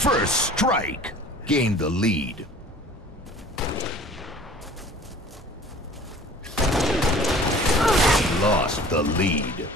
First strike. Gained the lead. Lost the lead.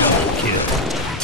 Double kill.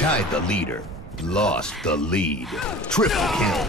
Tied the leader. Lost the lead. Triple kill.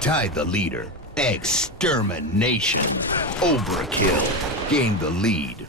Tied the leader. Extermination. Overkill. Gained the lead.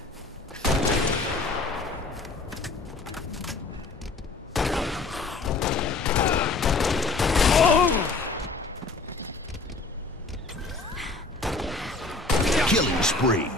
Killing spree.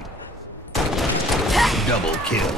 Double kill.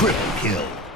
Triple kill.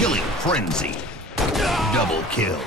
Killing frenzy. Double kill.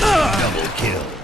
Double kill.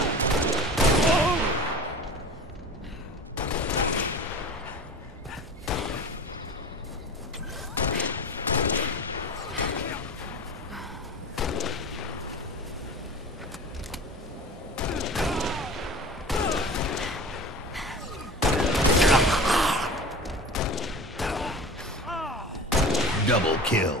Double kill.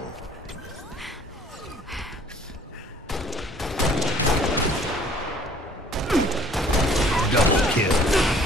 Double kill.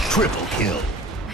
Triple kill.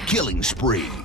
Killing spree.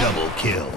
Double kill.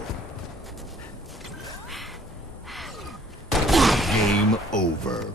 Game over.